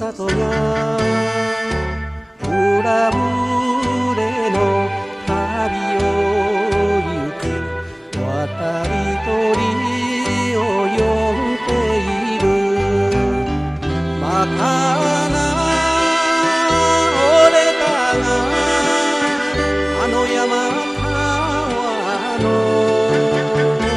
pasado.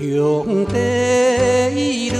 呼んでいる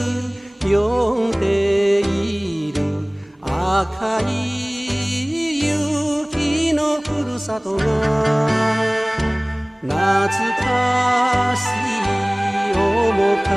呼んでいる赤い雪のふるさとが懐かしい面影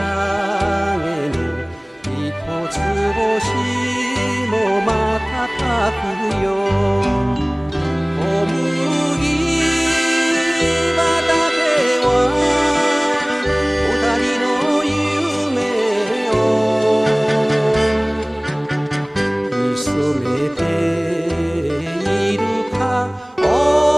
の一つ星も瞬くよ。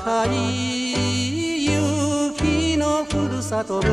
赤い雪のふるさとが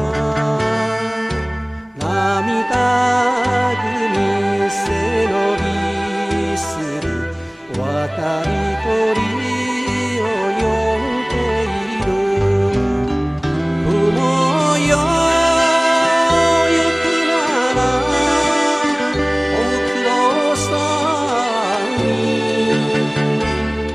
涙ぐみ背伸びする渡り鳥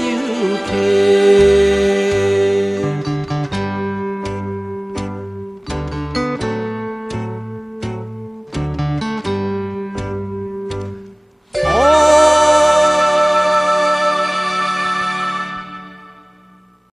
you UK.